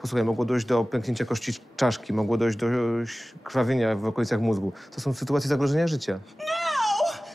Posłuchaj, mogło dojść do pęknięcia kości czaszki, mogło dojść do e, krwawienia w okolicach mózgu. To są sytuacje zagrożenia życia. No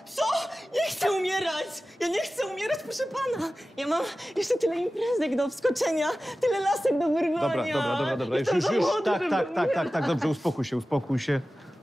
Co? Nie chcę umierać! Ja nie chcę umierać, proszę pana! Ja mam jeszcze tyle imprezek do wskoczenia, tyle lasek do wyrwania. Dobra, dobra, dobra, dobra. Już, już, już. Tak, tak, tak, tak, tak, dobrze, uspokój się, uspokój się.